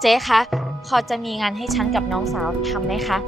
เจ๊คะ พอจะมีงานให้ฉันกับน้องสาวทำไหมคะ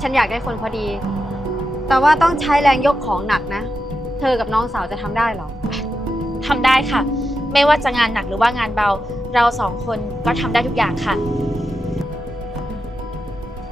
ฉันอยากได้คนพอดี แต่ว่าต้องใช้แรงยกของหนักนะ เธอกับน้องสาวจะทำได้เหรอทำได้ค่ะ ไม่ว่าจะงานหนักหรือว่างานเบา เราสองคนก็ทำได้ทุกอย่างค่ะ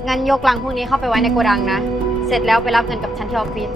งั้นยกลังพวกนี้เข้าไปไว้ในโกดังนะ เสร็จแล้วไปรับเงินกับฉันที่ออฟฟิศ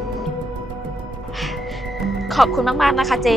ขอบคุณมากๆนะคะเจ๊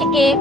พี่กิ๊ก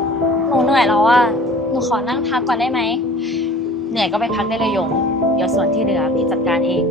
หนูเหนื่อยแล้วอะหนูขอนั่งพักก่อนได้ไหม เหนื่อยก็ไปพักได้เลยหยง เดี๋ยวส่วนที่เหลือพี่จัดการเอง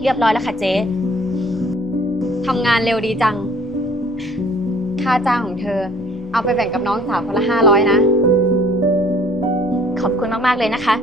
เรียบร้อยแล้วค่ะเจ๊ทำงานเร็วดีจัง ค่าจ้างของเธอ เอาไปแบ่งกับน้องสาวคนละห้าร้อยนะ ขอบคุณมาก ๆ เลยนะคะ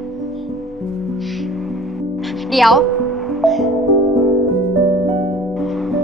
เดี๋ยว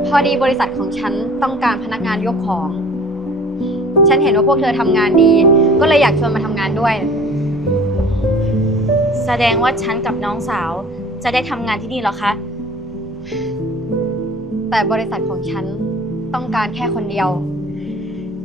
พอดีบริษัทของฉันต้องการพนักงานยกของ ฉันเห็นว่าพวกเธอทำงานดี ก็เลยอยากชวนมาทำงานด้วย แสดงว่าฉันกับน้องสาวจะได้ทำงานที่นี่เหรอคะ แต่บริษัทของฉันต้องการแค่คนเดียว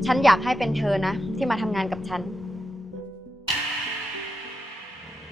ฉันอยากให้เป็นเธอนะ ที่มาทำงานกับฉัน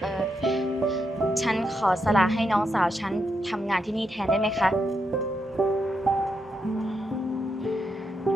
เออฉันขอสละให้น้องสาวฉันทำงานที่นี่แทนได้ไหมคะ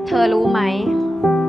เธอรู้ไหม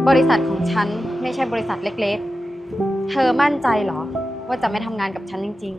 บริษัทของฉันไม่ใช่บริษัทเล็กๆ เธอมั่นใจเหรอ ว่าจะไม่ทำงานกับฉันจริง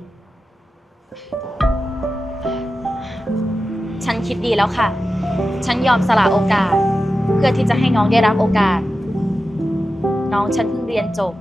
ฉันคิดดีแล้วค่ะ ฉันยอมสละโอกาส เพื่อที่จะให้น้องได้รับโอกาส น้องฉันเพิ่งเรียนจบ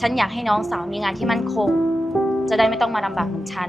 ฉันอยากให้น้องสาวมีงานที่มั่นคง จะได้ไม่ต้องมาลำบากเหมือนฉัน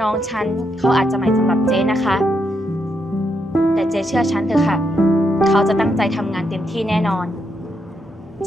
น้องฉันเขาอาจจะใหม่สำหรับเจ๊นะคะ แต่เจ๊เชื่อฉันเถอะค่ะ เขาจะตั้งใจทำงานเต็มที่แน่นอน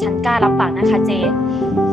ฉันกล้ารับปากนะคะเจ๊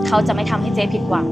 เขาจะไม่ทำให้เจ๊ผิดหวัง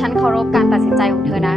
ฉันเคารพการตัดสินใจของเธอนะ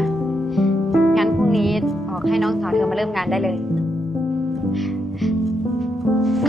งั้นพรุ่งนี้บอกให้น้องสาวเธอมาเริ่มงานได้เลย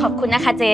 ขอบคุณนะคะเจ๊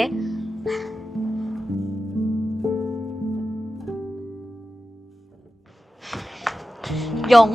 หยง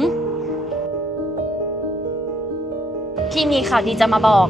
พี่มีข่าวดีจะมาบอก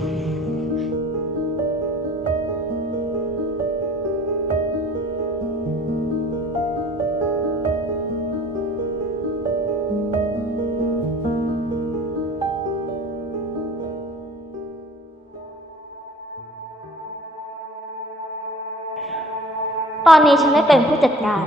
ตอนนี้ฉันได้เป็นผู้จัดการ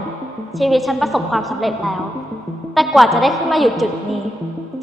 ชีวิตฉันประสบความสำเร็จแล้ว แต่กว่าจะได้ขึ้นมาอยู่จุดนี้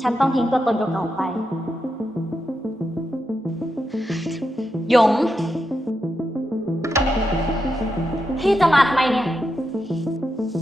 ฉันต้องทิ้งตัวตนเก่าๆไป หยง พี่จะมาทำไมเนี่ย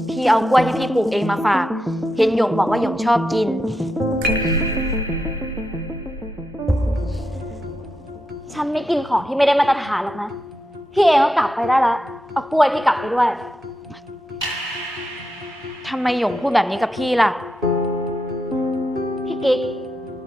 พี่เอากล้วยที่พี่ปลูกเองมาฝาก เห็นหยงบอกว่าหยงชอบกิน ฉันไม่กินของที่ไม่ได้มาตรฐานหรอกนะ พี่เองก็กลับไปได้แล้ว เอากล้วยพี่กลับไปด้วย ทำไมหยงพูดแบบนี้กับพี่ล่ะ พี่กิ๊ก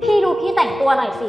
พี่ดูพี่แต่งตัวหน่อยสิ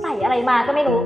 ใส่อะไรมาก็ไม่รู้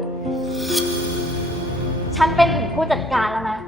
ฉันเป็นถึงผู้จัดการแล้วนะ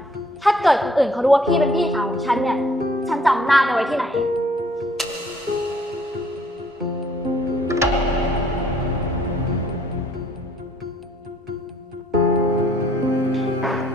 ถ้าเกิดคนอื่นเขารู้ว่าพี่เป็นพี่สาวของฉันเนี่ย ฉันจำหน้าเอาไว้ที่ไหน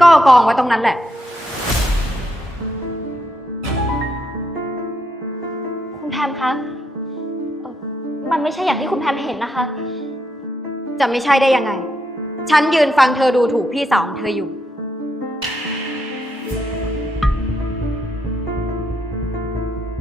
ก็เอากองไว้ตรงนั้นแหละ มคะเอ่อมันไม่ใช่อย่างที่คุณแพมเห็นนะคะ จะไม่ใช่ได้ยังไง ฉันยืนฟังเธอดูถูกพี่สาวของเธออยู่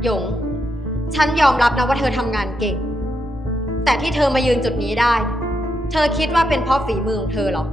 หยง ฉันยอมรับนะว่าเธอทำงานเก่ง แต่ที่เธอมายืนจุดนี้ได้ เธอคิดว่าเป็นเพราะฝีมือของเธอเหรอ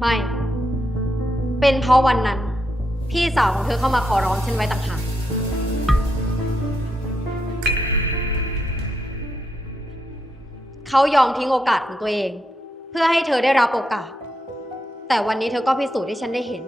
ไม่ เป็นเพราะวันนั้น พี่สาวของเธอเข้ามาขอร้องฉันไว้ต่างหาก เขายอมทิ้งโอกาสของตัวเอง เพื่อให้เธอได้รับโอกาส แต่วันนี้เธอก็พิสูจน์ให้ฉันได้เห็น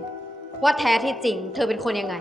ว่าแท้ที่จริง เธอเป็นคนยังไง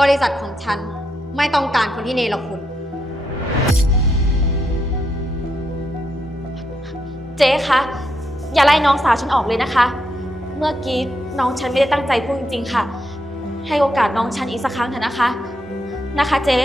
บริษัทของฉันไม่ต้องการคนที่เนรคุณ เจ๊คะ อย่าไล่น้องสาวฉันออกเลยนะคะ เมื่อกี้ น้องฉันไม่ได้ตั้งใจพูดจริงๆค่ะ ให้โอกาสน้องฉันอีกสักครั้งเถอะนะคะ นะคะเจ๊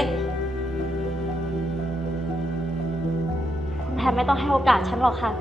คุณแพมไม่ต้องให้โอกาสฉันหรอกค่ะ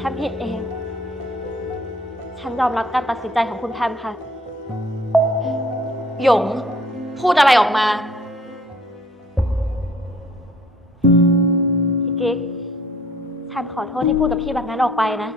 ฉันผิดเอง ฉันยอมรับการตัดสินใจของคุณแพมค่ะ หยง พูดอะไรออกมา พี่กิ๊ก ฉันขอโทษที่พูดกับพี่แบบนั้นออกไปนะ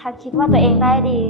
ฉันคิดว่าตัวเองได้ดี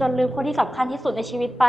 จนลืมคนที่สำคัญที่สุดในชีวิตไป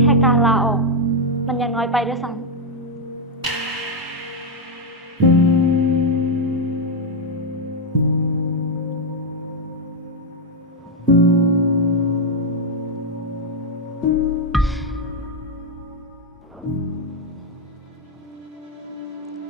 แค่การลาออก มันยังน้อยไปด้วยซ้ำ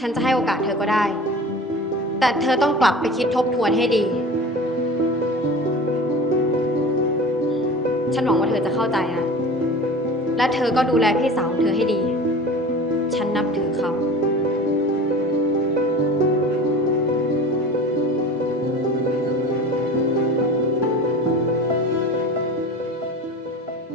ฉันจะให้โอกาสเธอก็ได้ แต่เธอต้องกลับไปคิดทบทวนให้ดี ฉันหวังว่าเธอจะเข้าใจนะ และเธอก็ดูแลพี่สาวของเธอให้ดี ฉันนับถือเขา